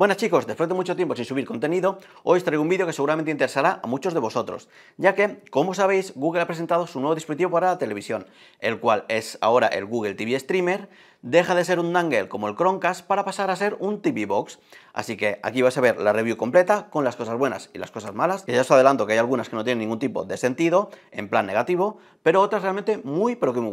Buenas chicos, después de mucho tiempo sin subir contenido, hoy os traigo un vídeo que seguramente interesará a muchos de vosotros, ya que, como sabéis, Google ha presentado su nuevo dispositivo para la televisión, el cual es ahora el Google TV Streamer, deja de ser un dangle como el Chromecast para pasar a ser un TV Box. Así que aquí vais a ver la review completa con las cosas buenas y las cosas malas, que ya os adelanto que hay algunas que no tienen ningún tipo de sentido, en plan negativo, pero otras realmente muy pero que muy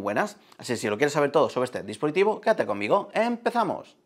buenas. Así que si lo quieres saber todo sobre este dispositivo, quédate conmigo, ¡empezamos!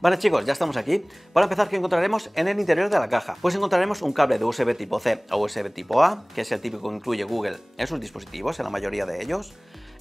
Vale chicos, ya estamos aquí. Para empezar, ¿qué encontraremos en el interior de la caja? Pues encontraremos un cable de USB tipo C o USB tipo A, que es el típico que incluye Google en sus dispositivos, en la mayoría de ellos,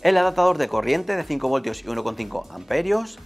el adaptador de corriente de 5 voltios y 1,5 amperios,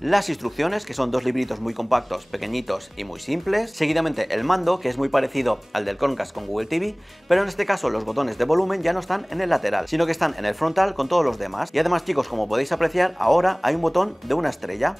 las instrucciones, que son dos libritos muy compactos, pequeñitos y muy simples, seguidamente el mando, que es muy parecido al del Chromecast con Google TV, pero en este caso los botones de volumen ya no están en el lateral, sino que están en el frontal con todos los demás. Y además chicos, como podéis apreciar, ahora hay un botón de una estrella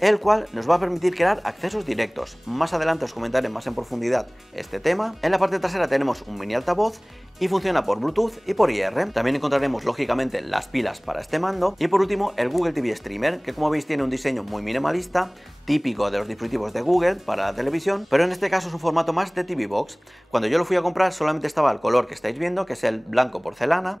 el cual nos va a permitir crear accesos directos. Más adelante os comentaré más en profundidad este tema. En la parte trasera tenemos un mini altavoz y funciona por Bluetooth y por IR. También encontraremos lógicamente las pilas para este mando y por último el Google TV Streamer, que como veis tiene un diseño muy minimalista, típico de los dispositivos de Google para la televisión, pero en este caso es un formato más de TV Box. Cuando yo lo fui a comprar solamente estaba el color que estáis viendo, que es el blanco porcelana,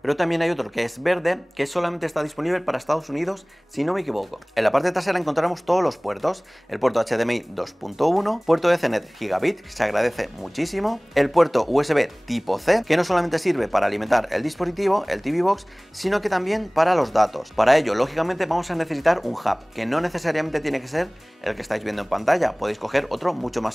pero también hay otro que es verde, que solamente está disponible para Estados Unidos, si no me equivoco. En la parte trasera encontraremos todos los puertos, el puerto HDMI 2.1, puerto Ethernet gigabit, que se agradece muchísimo, el puerto USB tipo C, que no solamente sirve para alimentar el dispositivo, el TV Box, sino que también para los datos. Para ello, lógicamente, vamos a necesitar un hub, que no necesariamente tiene que ser el que estáis viendo en pantalla, podéis coger otro mucho más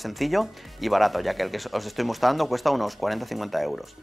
sencillo y barato, ya que el que os estoy mostrando cuesta unos 40-50 euros.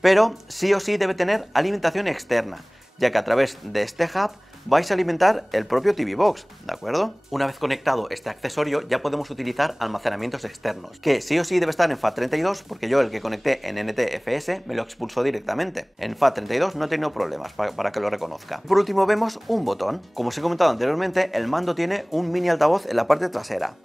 Pero sí o sí debe tener alimentación externa, ya que a través de este hub vais a alimentar el propio TV Box, ¿de acuerdo? Una vez conectado este accesorio ya podemos utilizar almacenamientos externos, que sí o sí debe estar en FAT32 porque yo el que conecté en NTFS me lo expulsó directamente. En FAT32 no he tenido problemas para, para que lo reconozca. Por último vemos un botón. Como os he comentado anteriormente, el mando tiene un mini altavoz en la parte trasera.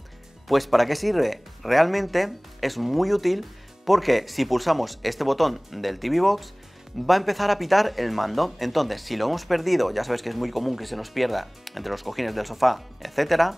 Pues ¿para qué sirve? Realmente es muy útil porque si pulsamos este botón del TV Box va a empezar a pitar el mando. Entonces, si lo hemos perdido, ya sabes que es muy común que se nos pierda entre los cojines del sofá, etcétera,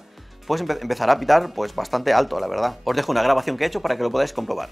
pues empezará a pitar pues bastante alto, la verdad. Os dejo una grabación que he hecho para que lo podáis comprobar.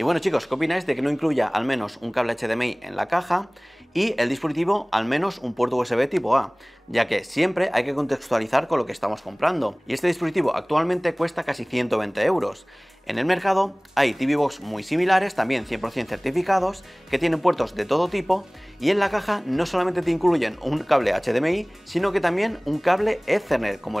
Y bueno chicos, ¿qué opináis de que no incluya al menos un cable HDMI en la caja y el dispositivo al menos un puerto USB tipo A? Ya que siempre hay que contextualizar con lo que estamos comprando. Y este dispositivo actualmente cuesta casi 120 euros. En el mercado hay TV Box muy similares, también 100% certificados, que tienen puertos de todo tipo y en la caja no solamente te incluyen un cable HDMI, sino que también un cable Ethernet, como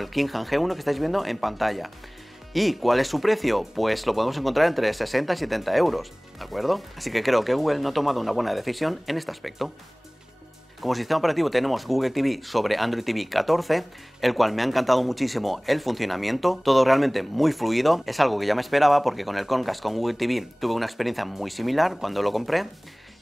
el Kingham G1 que estáis viendo en pantalla. ¿Y cuál es su precio? Pues lo podemos encontrar entre 60 y 70 euros, ¿de acuerdo? Así que creo que Google no ha tomado una buena decisión en este aspecto. Como sistema operativo tenemos Google TV sobre Android TV 14, el cual me ha encantado muchísimo el funcionamiento, todo realmente muy fluido, es algo que ya me esperaba porque con el Chromecast con Google TV tuve una experiencia muy similar cuando lo compré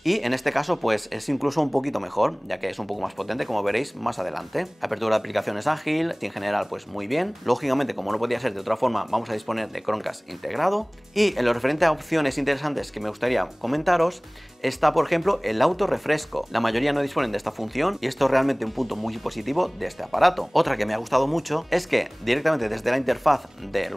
y en este caso pues es incluso un poquito mejor, ya que es un poco más potente como veréis más adelante. Apertura de aplicaciones ágil, en general pues muy bien. Lógicamente como no podía ser de otra forma vamos a disponer de Chromecast integrado. Y en lo referente a opciones interesantes que me gustaría comentaros está por ejemplo el auto refresco. La mayoría no disponen de esta función y esto es realmente un punto muy positivo de este aparato. Otra que me ha gustado mucho es que directamente desde la interfaz del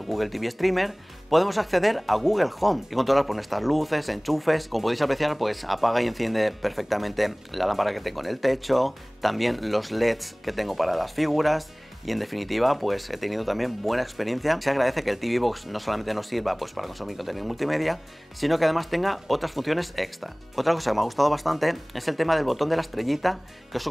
Google TV Streamer podemos acceder a Google Home y controlar por nuestras luces, enchufes. Como podéis apreciar, pues apaga y enciende perfectamente la lámpara que tengo en el techo, también los LEDs que tengo para las figuras y en definitiva pues he tenido también buena experiencia. Se agradece que el TV Box no solamente nos sirva pues para consumir contenido multimedia, sino que además tenga otras funciones extra. Otra cosa que me ha gustado bastante es el tema del botón de la estrellita que os he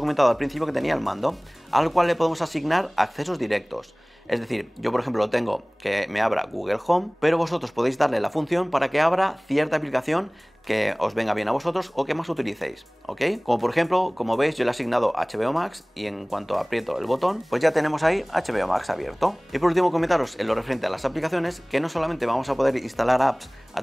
comentado al principio que tenía el mando, al cual le podemos asignar accesos directos. Es decir, yo por ejemplo lo tengo que me abra Google Home, pero vosotros podéis darle la función para que abra cierta aplicación que os venga bien a vosotros o que más utilicéis, ¿ok? Como por ejemplo, como veis, yo le he asignado HBO Max y en cuanto aprieto el botón, pues ya tenemos ahí HBO Max abierto. Y por último, comentaros en lo referente a las aplicaciones que no solamente vamos a poder instalar apps a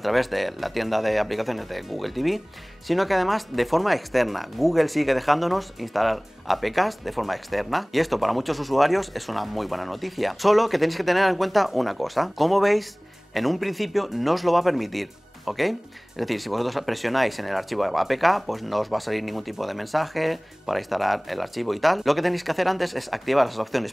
través de la tienda de aplicaciones de Google TV, sino que además de forma externa. Google sigue dejándonos instalar APKs de forma externa y esto para muchos usuarios es una muy buena noticia. Solo que tenéis que tener en cuenta una cosa. Como veis, en un principio no os lo va a permitir. ¿ok? Es decir, si vosotros presionáis en el archivo APK, pues no os va a salir ningún tipo de mensaje para instalar el archivo y tal. Lo que tenéis que hacer antes es activar las opciones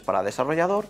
para desarrollador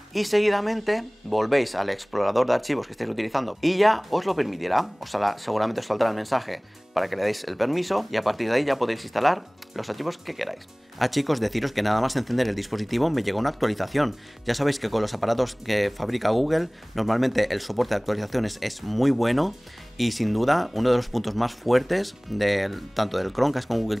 y seguidamente volvéis al explorador de archivos que estéis utilizando y ya os lo permitirá. Os seguramente os saldrá el mensaje para que le deis el permiso y a partir de ahí ya podéis instalar los archivos que queráis. Ah chicos, deciros que nada más encender el dispositivo me llegó una actualización. Ya sabéis que con los aparatos que fabrica Google normalmente el soporte de actualizaciones es muy bueno y sin duda uno de los puntos más fuertes del, tanto del Chromecast con Google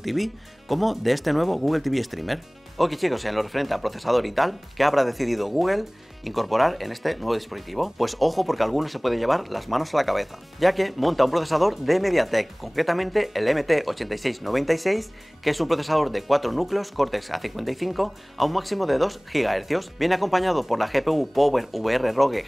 TV como de este nuevo Google TV Streamer. Ok chicos, en lo referente a procesador y tal, ¿qué habrá decidido Google incorporar en este nuevo dispositivo? Pues ojo porque alguno se puede llevar las manos a la cabeza, ya que monta un procesador de MediaTek, concretamente el MT8696, que es un procesador de 4 núcleos Cortex A55 a un máximo de 2 GHz. Viene acompañado por la GPU Power VR Rogue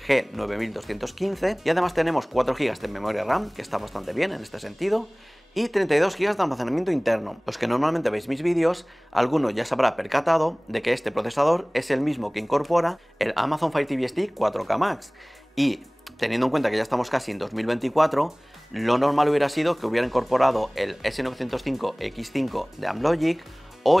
G9215 y además tenemos 4 GB de memoria RAM, que está bastante bien en este sentido, y 32 GB de almacenamiento interno. Los que normalmente veis mis vídeos, alguno ya se habrá percatado de que este procesador es el mismo que incorpora el Amazon Fire TV Stick 4K Max. Y teniendo en cuenta que ya estamos casi en 2024, lo normal hubiera sido que hubiera incorporado el S905X5 de Amlogic o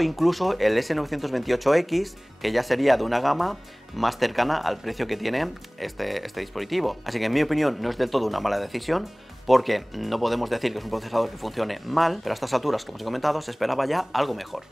incluso el S928X, que ya sería de una gama más cercana al precio que tiene este, este dispositivo. Así que en mi opinión no es del todo una mala decisión, porque no podemos decir que es un procesador que funcione mal, pero a estas alturas, como os he comentado, se esperaba ya algo mejor.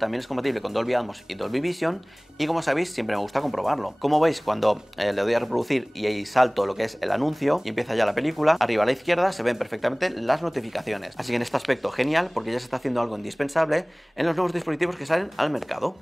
También es compatible con Dolby Atmos y Dolby Vision y como sabéis siempre me gusta comprobarlo. Como veis cuando eh, le doy a reproducir y ahí salto lo que es el anuncio y empieza ya la película, arriba a la izquierda se ven perfectamente las notificaciones. Así que en este aspecto genial porque ya se está haciendo algo indispensable en los nuevos dispositivos que salen al mercado.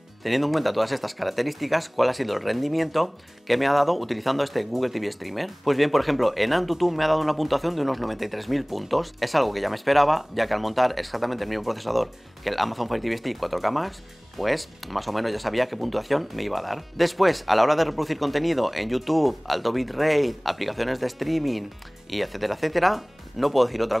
Teniendo en cuenta todas estas características, ¿cuál ha sido el rendimiento que me ha dado utilizando este Google TV Streamer? Pues bien, por ejemplo, en Antutu me ha dado una puntuación de unos 93.000 puntos. Es algo que ya me esperaba, ya que al montar exactamente el mismo procesador que el Amazon Fire TV Stick 4K Max, pues más o menos ya sabía qué puntuación me iba a dar. Después, a la hora de reproducir contenido en YouTube, alto bitrate, aplicaciones de streaming y etcétera, etcétera, no puedo decir otra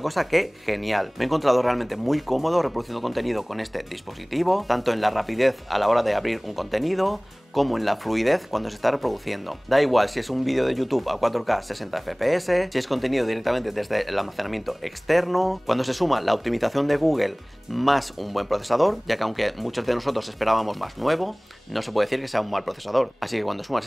cosa que genial. Me he encontrado realmente muy cómodo reproduciendo contenido con este dispositivo, tanto en la rapidez a la hora de abrir un contenido, como en la fluidez cuando se está reproduciendo. Da igual si es un vídeo de YouTube a 4K 60 FPS, si es contenido directamente desde el almacenamiento externo, cuando se suma la optimización de Google más un buen procesador, ya que aunque muchos de nosotros esperábamos más nuevo, no se puede decir que sea un mal procesador. Así que cuando sumas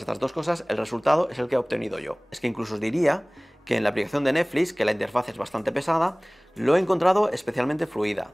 estas dos cosas, el resultado es el que he obtenido yo. Es que incluso os diría que en la aplicación de Netflix, que la interfaz es bastante pesada, lo he encontrado especialmente fluida.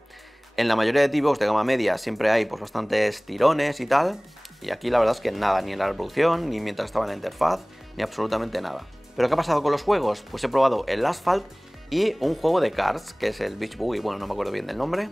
En la mayoría de tipos de gama media siempre hay pues, bastantes tirones y tal, y aquí la verdad es que nada, ni en la reproducción, ni mientras estaba en la interfaz, ni absolutamente nada. ¿Pero qué ha pasado con los juegos? Pues he probado el Asphalt y un juego de Cars, que es el Beach Boogie, bueno, no me acuerdo bien del nombre.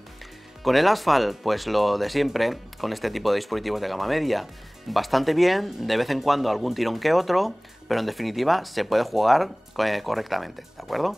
Con el Asphalt, pues lo de siempre, con este tipo de dispositivos de gama media, bastante bien, de vez en cuando algún tirón que otro, pero en definitiva se puede jugar eh, correctamente, ¿de acuerdo?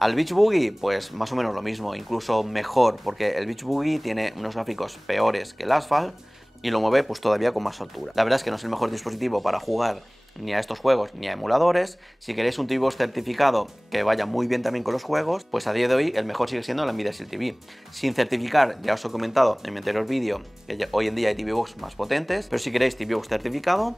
Al Beach Boogie, pues más o menos lo mismo, incluso mejor, porque el Beach Boogie tiene unos gráficos peores que el Asphalt y lo mueve pues todavía con más altura. La verdad es que no es el mejor dispositivo para jugar ni a estos juegos ni a emuladores. Si queréis un TV certificado que vaya muy bien también con los juegos, pues a día de hoy el mejor sigue siendo la Nvidia Shield TV. Sin certificar, ya os he comentado en mi anterior vídeo que hoy en día hay TV Box más potentes, pero si queréis TV Box certificado,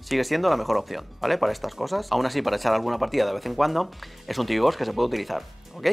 sigue siendo la mejor opción, ¿vale? Para estas cosas. Aún así, para echar alguna partida de vez en cuando, es un TV Box que se puede utilizar, ¿ok?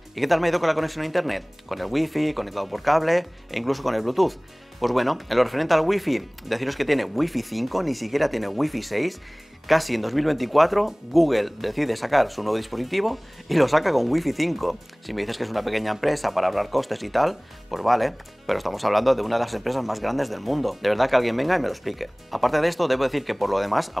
¿Y qué tal me ha ido con la conexión a internet? Con el Wi-Fi, conectado por cable e incluso con el Bluetooth. Pues bueno, en lo referente al Wi-Fi, deciros que tiene Wi-Fi 5, ni siquiera tiene Wi-Fi 6 Casi en 2024, Google decide sacar su nuevo dispositivo y lo saca con Wi-Fi 5. Si me dices que es una pequeña empresa para hablar costes y tal, pues vale, pero estamos hablando de una de las empresas más grandes del mundo. De verdad que alguien venga y me lo explique. Aparte de esto, debo decir que por lo demás ha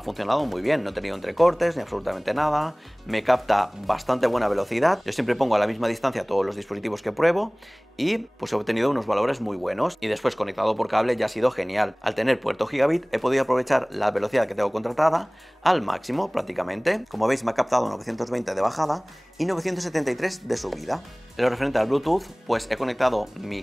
funcionado muy bien, no he tenido entrecortes ni absolutamente nada, me capta bastante buena velocidad, yo siempre pongo a la misma distancia todos los dispositivos que pruebo y pues he obtenido unos valores muy buenos. Y después conectado por cable ya ha sido genial. Al tener puerto gigabit he podido aprovechar la velocidad que tengo contratada al máximo prácticamente. Como veis me ha captado 920 de bajada y 973 de subida. En lo referente al Bluetooth, pues he conectado mi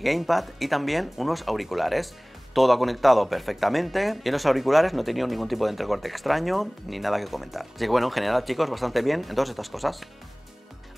gamepad y también unos auriculares todo ha conectado perfectamente y en los auriculares no he tenido ningún tipo de entrecorte extraño ni nada que comentar. Así que bueno, en general chicos, bastante bien en todas estas cosas.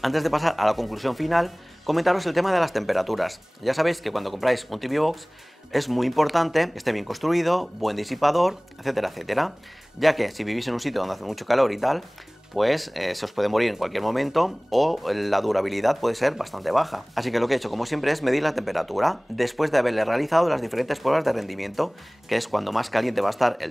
Antes de pasar a la conclusión final, comentaros el tema de las temperaturas. Ya sabéis que cuando compráis un TV Box es muy importante que esté bien construido, buen disipador, etcétera, etcétera, ya que si vivís en un sitio donde hace mucho calor y tal, pues eh, se os puede morir en cualquier momento o la durabilidad puede ser bastante baja. Así que lo que he hecho, como siempre, es medir la temperatura después de haberle realizado las diferentes pruebas de rendimiento, que es cuando más caliente va a estar el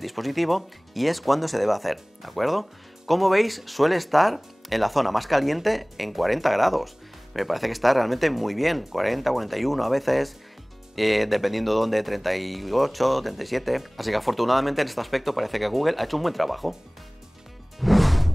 dispositivo y es cuando se debe hacer, ¿de acuerdo? Como veis, suele estar en la zona más caliente en 40 grados. Me parece que está realmente muy bien, 40, 41 a veces, eh, dependiendo de dónde, 38, 37. Así que afortunadamente en este aspecto parece que Google ha hecho un buen trabajo.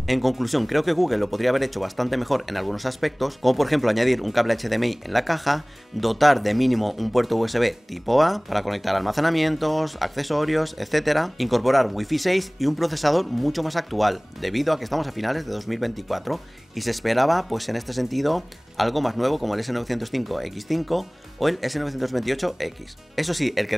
En conclusión, creo que Google lo podría haber hecho bastante mejor en algunos aspectos, como por ejemplo añadir un cable HDMI en la caja, dotar de mínimo un puerto USB tipo A para conectar almacenamientos, accesorios, etc., incorporar Wi-Fi 6 y un procesador mucho más actual, debido a que estamos a finales de 2024 y se esperaba, pues en este sentido, algo más nuevo como el S905X5 o el S928X. Eso sí, el que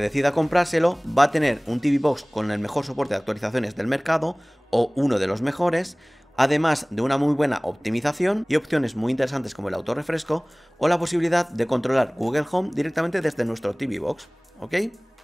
decida comprárselo va a tener un TV Box con el mejor soporte de actualizaciones del mercado o uno de los mejores, además de una muy buena optimización y opciones muy interesantes como el autorrefresco o la posibilidad de controlar Google Home directamente desde nuestro TV Box, ¿ok?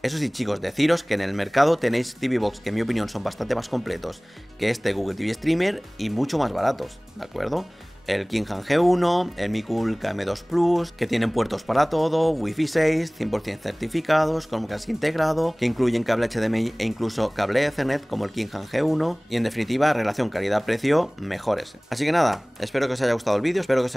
Eso sí, chicos, deciros que en el mercado tenéis TV Box que en mi opinión son bastante más completos que este Google TV Streamer y mucho más baratos, ¿de acuerdo? El Kingham G1, el Mikul KM2 Plus, que tienen puertos para todo, Wi-Fi 6, 100% certificados, con casi integrado, que incluyen cable HDMI e incluso cable Ethernet como el Kingham G1 y en definitiva relación calidad-precio mejores. Así que nada, espero que os haya gustado el vídeo, espero que os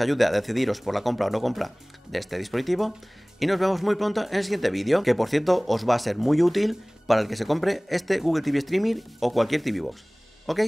ayude a decidiros por la compra o no compra de este dispositivo y nos vemos muy pronto en el siguiente vídeo, que por cierto os va a ser muy útil para el que se compre este Google TV Streaming o cualquier TV Box. ¿Ok?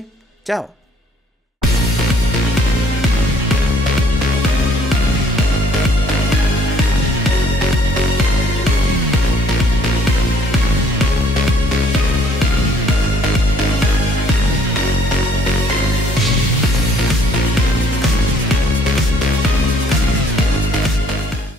¡Chao!